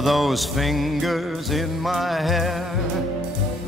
Those fingers in my hair?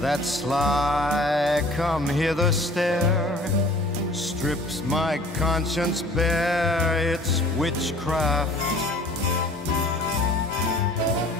That sly come hither stare strips my conscience bare. It's witchcraft.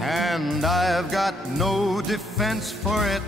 And I've got no defense for it.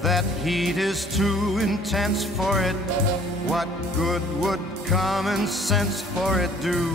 That heat is too intense for it. What good would common sense for it do?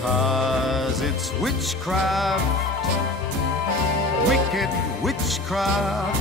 Cause it's witchcraft, wicked witchcraft.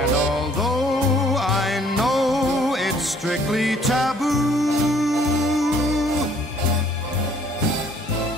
And although I know it's strictly taboo,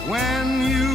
when you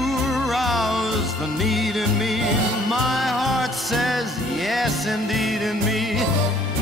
rouse the need in me, my heart says yes, indeed, in me.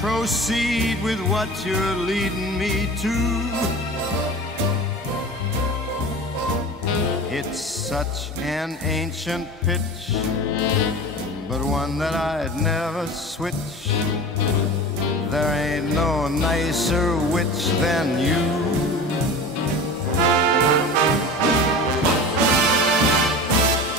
Proceed with what you're leading me to. It's such an ancient pitch, but one that I'd never switch. There ain't no nicer witch than you.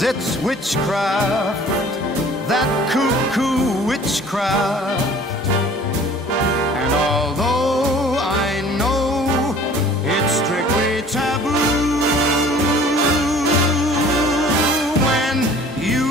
Cause it's witchcraft, that cuckoo witchcraft. And although I know it's strictly taboo, when you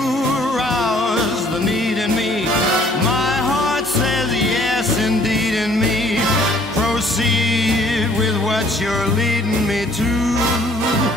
arouse the need in me, my heart says yes, indeed, in me. Proceed with what you're leading me to.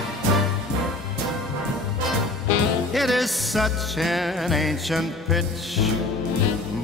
It is such an ancient pitch,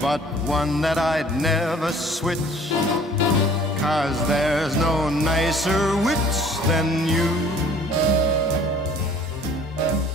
but one that I'd never switch. Cause there's no nicer witch than you,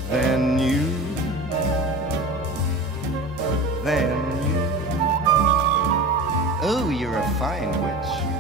than you, than you. Oh, you're a fine witch.